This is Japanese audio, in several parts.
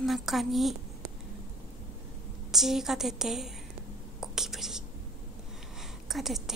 夜中に血が出てゴキブリが出て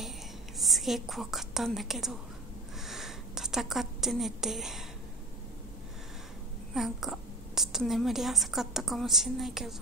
すげえ怖かったんだけど戦って寝てなんかちょっと眠り浅かったかもしれないけど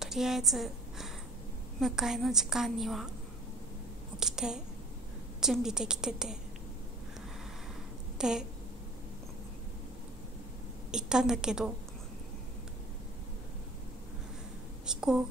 とりあえず迎えの時間には起きて準備できててで行ったんだけど飛行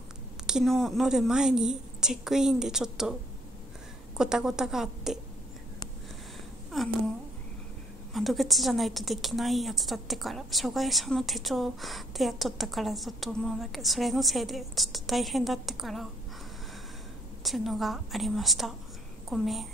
機の乗る前にチェックインでちょっとごたごたがあってあの窓口じゃないとできないやつだってから障害者の手帳でやっとったからだと思うんだけどそれのせいでちょっと大変だってからっていうのがありました。ごめん。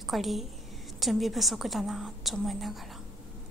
ゆかり準備不足だなって思いながら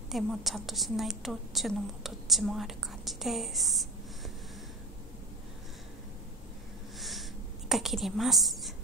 でもちゃんとしないとっていうのもどっちもある感じです。回切ります。